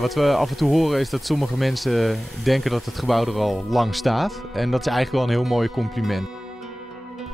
Wat we af en toe horen is dat sommige mensen denken dat het gebouw er al lang staat. En dat is eigenlijk wel een heel mooi compliment.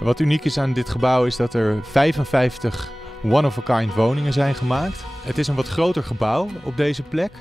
Wat uniek is aan dit gebouw is dat er 55 one-of-a-kind woningen zijn gemaakt. Het is een wat groter gebouw op deze plek.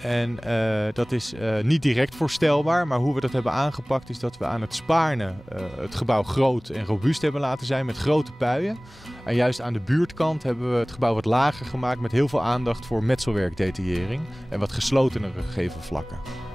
En uh, dat is uh, niet direct voorstelbaar, maar hoe we dat hebben aangepakt is dat we aan het Spaarne uh, het gebouw groot en robuust hebben laten zijn met grote puien. En juist aan de buurtkant hebben we het gebouw wat lager gemaakt met heel veel aandacht voor metselwerkdetaillering en wat geslotenere gevelvlakken.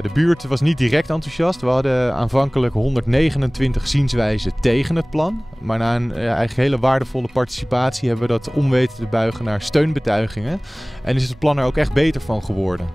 De buurt was niet direct enthousiast. We hadden aanvankelijk 129 zienswijzen tegen het plan. Maar na een eigenlijk hele waardevolle participatie hebben we dat om weten te buigen naar steunbetuigingen. En is het plan er ook echt beter van geworden.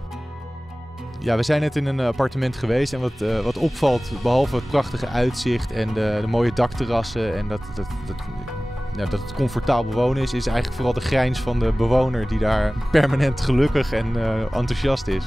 Ja, we zijn net in een appartement geweest en wat, uh, wat opvalt, behalve het prachtige uitzicht en de, de mooie dakterrassen en dat, dat, dat, dat het comfortabel wonen is, is eigenlijk vooral de grijns van de bewoner die daar permanent gelukkig en uh, enthousiast is.